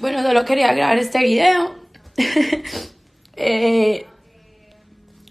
Bueno, solo quería grabar este video eh,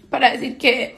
para decir que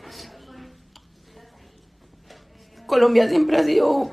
Colombia siempre ha sido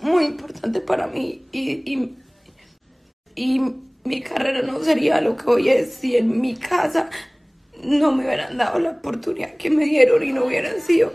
muy importante para mí y, y, y mi carrera no sería lo que hoy es si en mi casa no me hubieran dado la oportunidad que me dieron y no hubieran sido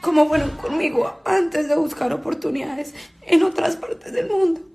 como fueron conmigo antes de buscar oportunidades en otras partes del mundo.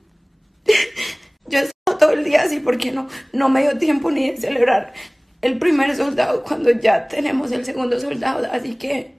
Yo he estado todo el día así porque no, no me dio tiempo ni de celebrar el primer soldado cuando ya tenemos el segundo soldado, así que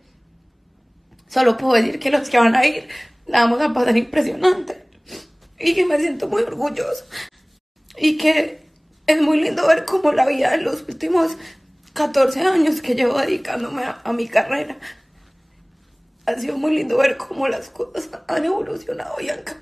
solo puedo decir que los que van a ir la vamos a pasar impresionante y que me siento muy orgulloso y que es muy lindo ver cómo la vida en los últimos 14 años que llevo dedicándome a, a mi carrera ha sido muy lindo ver cómo las cosas han evolucionado y han cambiado.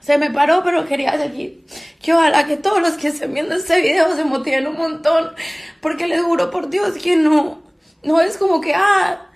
Se me paró, pero quería seguir. Que ojalá que todos los que estén viendo este video se motiven un montón. Porque les juro por Dios que no. No es como que, ah,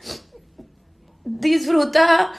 disfruta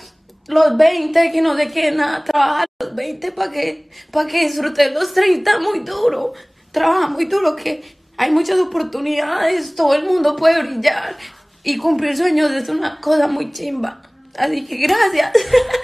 los 20, que no sé qué, nada. Trabaja los 20 para que, para que disfrutes los 30 muy duro. Trabaja muy duro, que hay muchas oportunidades. Todo el mundo puede brillar. Y cumplir sueños es una cosa muy chimba. Así que gracias.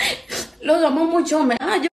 Los amo mucho, me hallo.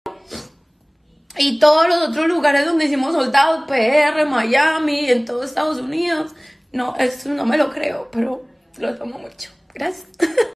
Y todos los otros lugares donde hicimos soldados, PR, Miami, en todo Estados Unidos. No, eso no me lo creo, pero los amo mucho. Gracias.